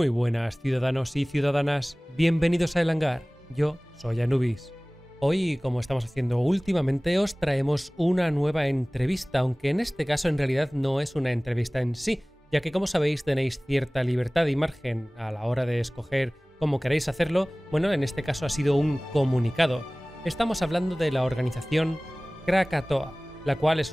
Muy buenas ciudadanos y ciudadanas, bienvenidos a El Hangar. Yo soy Anubis. Hoy, como estamos haciendo últimamente, os traemos una nueva entrevista, aunque en este caso en realidad no es una entrevista en sí, ya que como sabéis tenéis cierta libertad y margen a la hora de escoger cómo queréis hacerlo. Bueno, en este caso ha sido un comunicado. Estamos hablando de la organización Krakatoa, la cual es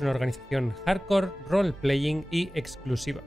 una organización hardcore, role-playing y exclusiva.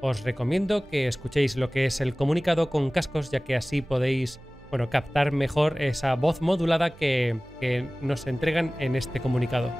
Os recomiendo que escuchéis lo que es el comunicado con cascos, ya que así podéis bueno, captar mejor esa voz modulada que, que nos entregan en este comunicado.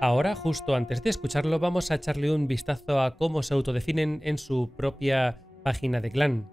Ahora, justo antes de escucharlo, vamos a echarle un vistazo a cómo se autodefinen en su propia página de clan.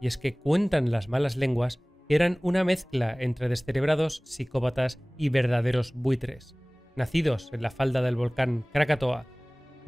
Y es que cuentan las malas lenguas que eran una mezcla entre descerebrados, psicópatas y verdaderos buitres. Nacidos en la falda del volcán Krakatoa,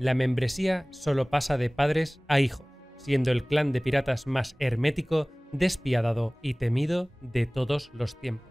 la membresía solo pasa de padres a hijos, siendo el clan de piratas más hermético, despiadado y temido de todos los tiempos.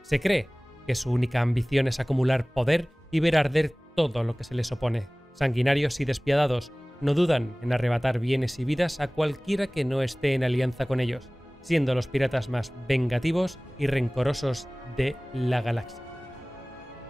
Se cree que su única ambición es acumular poder y ver arder todo lo que se les opone. Sanguinarios y despiadados no dudan en arrebatar bienes y vidas a cualquiera que no esté en alianza con ellos, siendo los piratas más vengativos y rencorosos de la galaxia.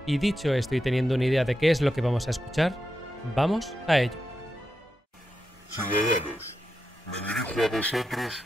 Y dicho esto y teniendo una idea de qué es lo que vamos a escuchar, vamos a ello. Ciudadanos, me dirijo a vosotros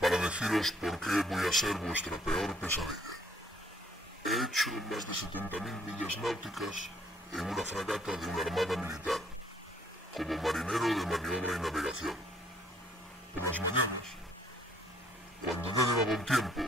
para deciros por qué voy a ser vuestra peor pesadilla. He hecho más de 70.000 millas náuticas en una fragata de una armada militar, como marinero de maniobra y navegación. Por las mañanas, cuando ya llevaba un tiempo,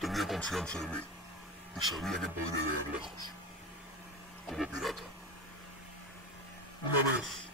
tenía confianza en mí y sabía que podría ir lejos, como pirata. Una vez,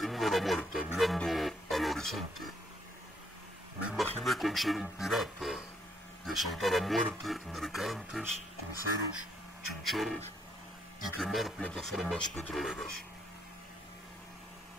en una hora muerta, mirando al horizonte, me imaginé con ser un pirata y asaltar a muerte mercantes, cruceros, chinchorros y quemar plataformas petroleras.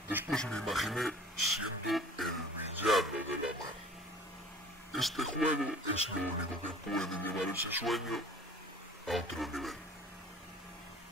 Después me imaginé siendo el villano de la mar. Este juego es lo único que puede llevar ese sueño a otro nivel.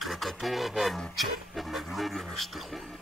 Krakatoa va a luchar por la gloria en este juego.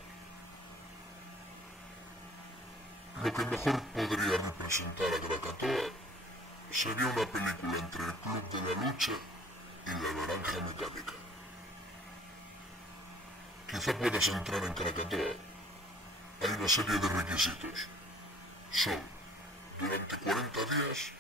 Lo que mejor podría representar a Krakatoa sería una película entre el Club de la Lucha y la Naranja Mecánica. Quizá puedas entrar en Krakatoa. Hay una serie de requisitos. Son, durante 40 días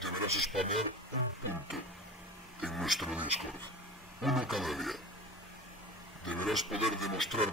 deberás spamear un punto en nuestro Discord. Uno cada día. Deberás poder demostrar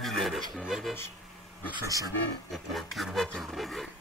mil horas jugadas de CSGO o cualquier Battle Royale.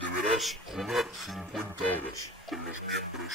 Deberás jugar 50 horas con los miembros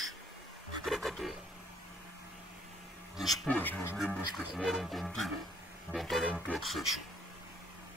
de Krakatoa. Después los miembros que jugaron contigo votarán tu acceso.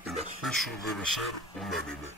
El acceso debe ser unánime.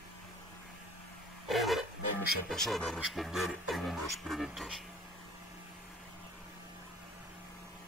Ahora vamos a pasar a responder algunas preguntas.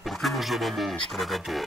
¿Por qué nos llamamos Krakatoa?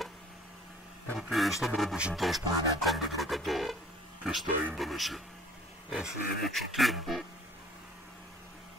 Porque estamos representados por el volcán de Krakatoa, que está en Indonesia. Hace mucho tiempo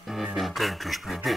hubo un volcán que explotó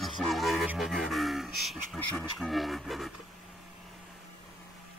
y fue una de las mayores explosiones que hubo en el planeta.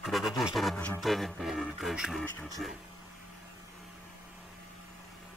Krakatoa está representado por el caos y la destrucción.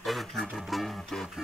Hay aquí otra pregunta que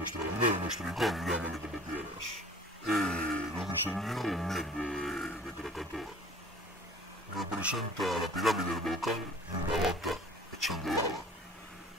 nuestro bandera, nuestro icono, llámale como quieras. Eh, lo defendió un miembro de, de Krakatoa. Representa la pirámide del volcán y una gota echando lava.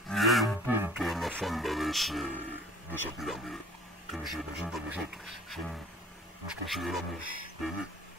Y hay un punto en la falda de, ese, de esa pirámide que nos representa a nosotros. Son, nos consideramos de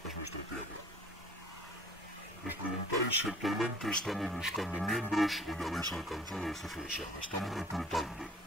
es nuestra tierra. Os preguntáis si actualmente estamos buscando miembros o ya habéis alcanzado el cifra de Estamos reclutando.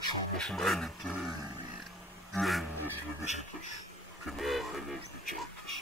Somos una élite y, y hay unos requisitos que ya hemos dicho antes.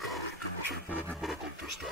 A ver, ¿qué más hay por aquí para contestar?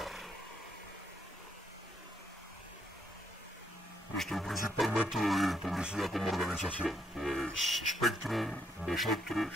Nuestro principal método de publicidad como organización, pues Spectrum, vosotros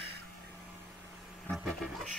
y poco más.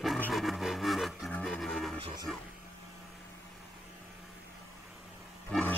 ¿Cuál es la verdadera actividad de la organización?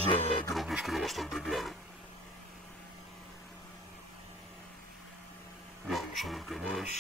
Pues ya creo que os quedó bastante claro. Vamos, a ver qué más.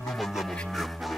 No mandamos miembro,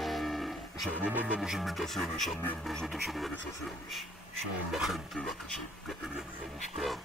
o sea, no mandamos invitaciones a miembros de otras organizaciones. Son la gente la que, se, la que viene a buscar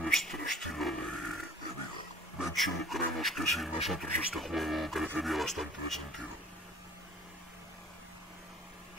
nuestro estilo de, de vida. De hecho, creemos que sin nosotros este juego carecería bastante de sentido.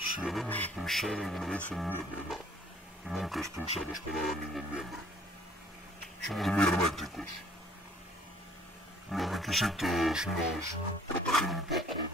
Si habemos expulsado alguna vez un miembro. Nunca expulsamos para a ningún miembro. Somos muy herméticos. Los requisitos nos protegen un poco de,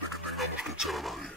de que tengamos que echar a nadie.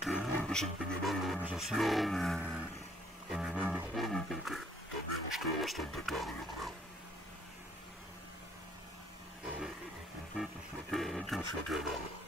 Que él desempeñará la organización y a nivel de juego y por qué. También nos queda bastante claro, yo creo. A ver, no quiero flaquear nada.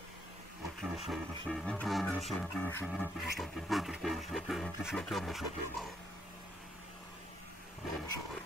Aquí no flaquea, dentro de la organización todos sus grupos están completos, cuando flaquean, aquí flaquear no flaquea nada. Vamos a ver.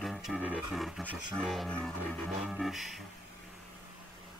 Dentro de la jerarquización y el rol de mandos,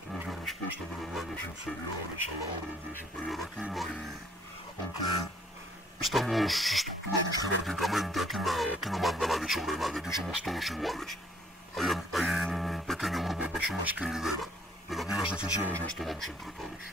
tenemos la respuesta de los rangos inferiores a la orden de superior. Aquí no hay, aunque estamos estructurados jerárquicamente, aquí no manda nadie sobre nadie, aquí somos todos iguales. Hay, hay un pequeño grupo de personas que lideran pero aquí las decisiones las tomamos entre todos.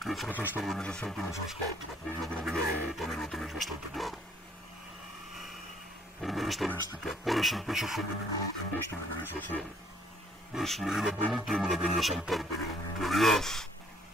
¿Qué ofrece esta organización que no ofrezca otra? Pues yo creo que ya también lo tenéis bastante claro. Primera estadística. ¿Cuál es el peso femenino en vuestra organización? Pues leí la pregunta y me la quería saltar, pero en realidad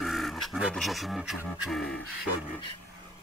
eh, los piratas hace muchos, muchos años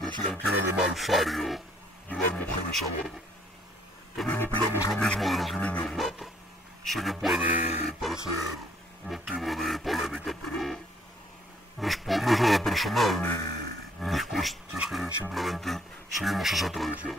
decían que era de mal fario llevar mujeres a bordo. También opinamos lo mismo de los niños mata. Sé que puede parecer motivo de polémica, pero no es, no nada personal ni, ni es que simplemente seguimos esa tradición.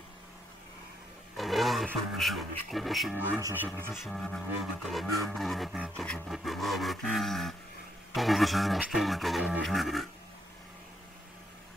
A la hora de hacer misiones, ¿cómo aseguraréis el sacrificio individual de cada miembro de no pilotar su propia nave? Aquí todos decidimos todo y cada uno es libre.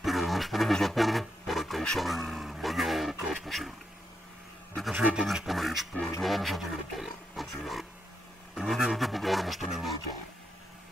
Pero nos ponemos de acuerdo para causar el mayor caos posible. ¿De qué flota disponéis? Pues la vamos a tener toda, al final. En el día del tiempo acabaremos teniendo de todo.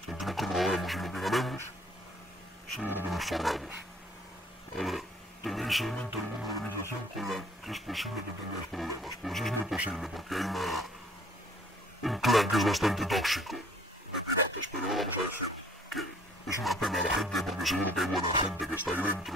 Entre lo que robemos y lo que ganemos, seguro que nos forramos. Ahora, ¿tenéis en mente alguna organización con la que es posible que tengáis problemas? Pues es muy posible, porque hay una, un clan que es bastante tóxico de piratas, pero vamos a decir que es una pena la gente, porque seguro que hay buena gente que está ahí dentro,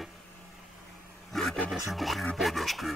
y hay cuatro o cinco gilipollas que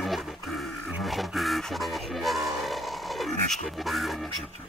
bueno, que es mejor que fueran a jugar a, la Virisca por ahí a algún sitio.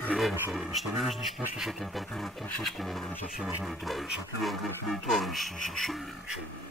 Eh, vamos a ver, ¿estaríais dispuestos a compartir recursos con organizaciones neutrales? Aquí las neutrales son,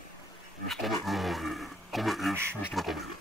come, no, eh, es nuestra comida.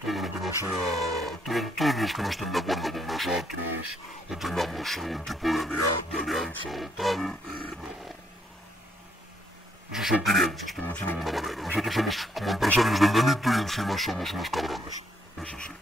Todo lo que no sea, todo, todos los que no estén de acuerdo con nosotros o tengamos algún tipo de, alianza o tal, eh, esos son clientes, por decirlo de alguna manera. Nosotros somos como empresarios del delito y encima somos unos cabrones. Eso sí.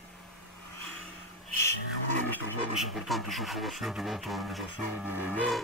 Si una de vuestras naves importantes sufre un accidente con otra organización, de verdad,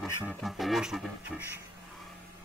no ha sido culpa vuestra, como, pues,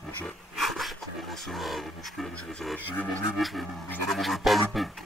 no sé, como reaccionar, nos queremos hacer. Si seguimos vivos, nos daremos el palo y punto.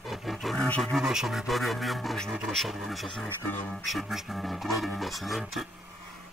¿Aportaríais ayuda sanitaria a miembros de otras organizaciones que hayan se visto involucrados en un accidente?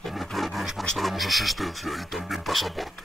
Hombre, claro que les prestaremos asistencia y también pasaporte.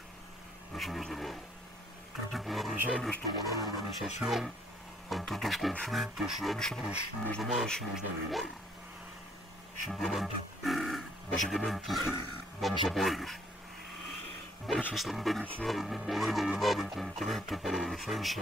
Eso desde luego. ¿Qué tipo de represalias tomará la organización ante otros conflictos? A nosotros, los demás, nos dan igual. Simplemente, eh, básicamente, eh, vamos a por ellos. ¿Vais a estandarizar algún modelo de nave en concreto para la defensa?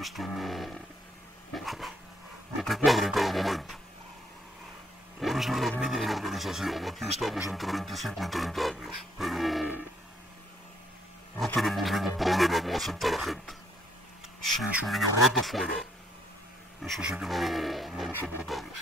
Esto no... Bueno, lo que cuadra en cada momento. ¿Cuál es la edad media de la organización? Aquí estamos entre 25 y 30 años, pero no tenemos ningún problema con aceptar a gente. Si es un niño fuera. Eso sí que no, no lo soportamos.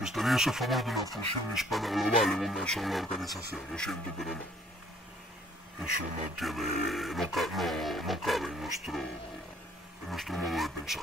¿Estarías a favor de una fusión hispana global en una sola organización? Lo siento, pero no. Eso no tiene, no, no, no cabe en nuestro, en nuestro modo de pensar.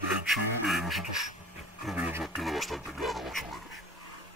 De hecho, eh, nosotros Creo que ya queda bastante claro, más o menos.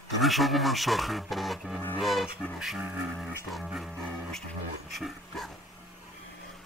¿Tenéis algún mensaje para la comunidad que nos sigue y están viendo en estos momentos? Sí, claro.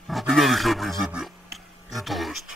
Lo que ya dije al principio, y todo esto.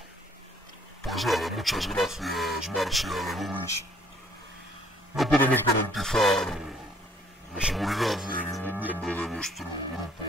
Pues nada, muchas gracias Marcia, Luis. No podemos garantizar la seguridad de ningún miembro de vuestro grupo,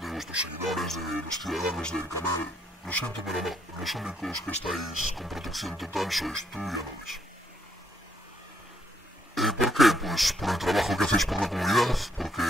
de vuestros seguidores, de los ciudadanos del canal. Lo siento, pero. Los únicos que estáis con protección total sois tú y Anubis. Eh, ¿Por qué? Pues por el trabajo que hacéis por la comunidad, porque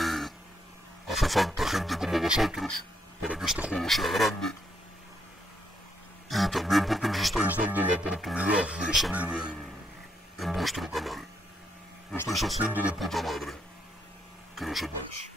hace falta gente como vosotros para que este juego sea grande. Y también porque nos estáis dando la oportunidad de salir en, en vuestro canal. Lo estáis haciendo de puta madre. Que lo sepáis.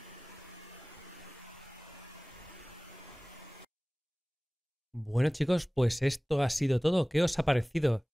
Bueno chicos, pues esto ha sido todo. ¿Qué os ha parecido?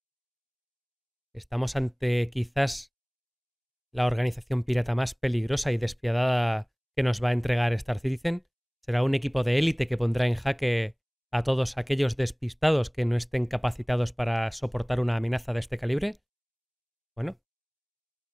Estamos ante quizás la organización pirata más peligrosa y despiadada que nos va a entregar Star Citizen. Será un equipo de élite que pondrá en jaque a todos aquellos despistados que no estén capacitados para soportar una amenaza de este calibre. Bueno,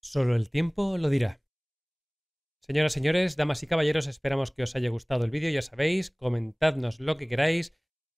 solo el tiempo lo dirá. Señoras, señores, damas y caballeros, esperamos que os haya gustado el vídeo, ya sabéis, comentadnos lo que queráis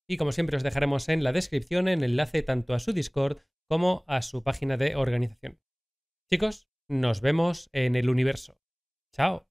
y como siempre os dejaremos en la descripción el enlace tanto a su Discord como a su página de organización. Chicos, nos vemos en el universo. Chao.